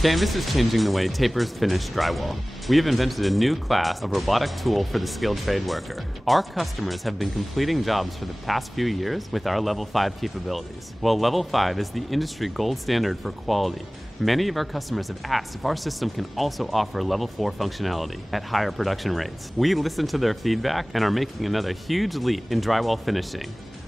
Canvas is changing the way tapers finish drywall. We have invented a new class of robotic tool for the skilled trade worker. Our customers have been completing jobs for the past few years with our Level 5 capabilities. While Level 5 is the industry gold standard for quality, many of our customers have asked if our system can also offer Level 4 functionality at higher production rates. We listened to their feedback and are making another huge leap in drywall finishing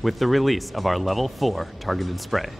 with the release of our Level 4 targeted spray.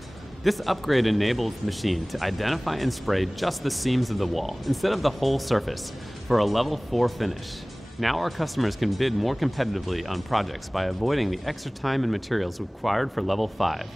This upgrade enables the machine to identify and spray just the seams of the wall instead of the whole surface for a level 4 finish. Now our customers can bid more competitively on projects by avoiding the extra time and materials required for level 5.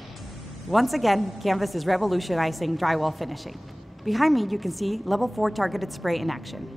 Once again, Canvas is revolutionizing drywall finishing. Behind me, you can see level 4 targeted spray in action.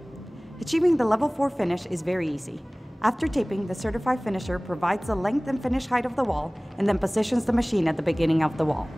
Achieving the level 4 finish is very easy. After taping, the certified finisher provides the length and finish height of the wall and then positions the machine at the beginning of the wall.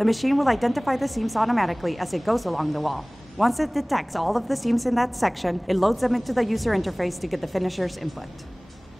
The machine will identify the seams automatically as it goes along the wall. Once it detects all of the seams in that section, it loads them into the user interface to get the finisher's input.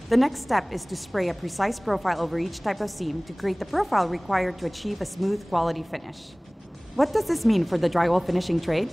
The next step is to spray a precise profile over each type of seam to create the profile required to achieve a smooth quality finish. What does this mean for the drywall finishing trade?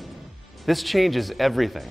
This changes everything.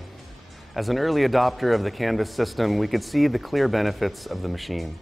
As an early adopter of the Canvas system, we could see the clear benefits of the machine.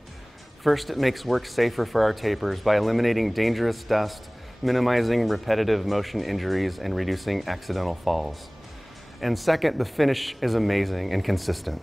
First, it makes work safer for our tapers by eliminating dangerous dust minimizing repetitive motion injuries and reducing accidental falls. And second, the finish is amazing and consistent.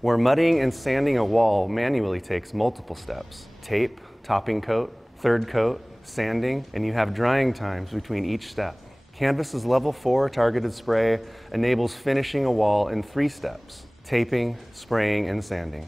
Where mudding and sanding a wall manually takes multiple steps, tape, topping coat, third coat, sanding, and you have drying times between each step. Canvas's level 4 targeted spray enables finishing a wall in three steps, taping, spraying, and sanding,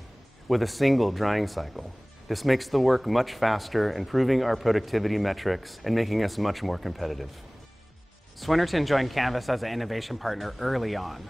with a single drying cycle. This makes the work much faster, improving our productivity metrics and making us much more competitive. Swinerton joined Canvas as an innovation partner early on.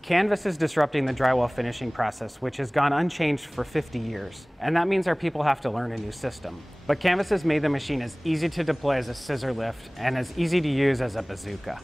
Canvas is disrupting the drywall finishing process, which has gone unchanged for 50 years. And that means our people have to learn a new system. But Canvas has made the machine as easy to deploy as a scissor lift and as easy to use as a bazooka.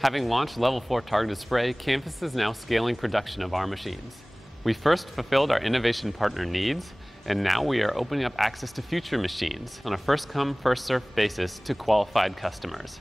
Having launched Level 4 targeted spray, Canvas is now scaling production of our machines. We first fulfilled our innovation partner needs, and now we are opening up access to future machines on a first come, first served basis to qualified customers.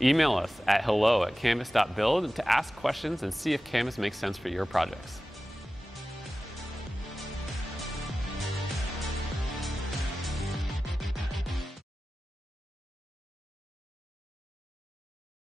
Email us at hello at canvas.build to ask questions and see if Canvas makes sense for your projects.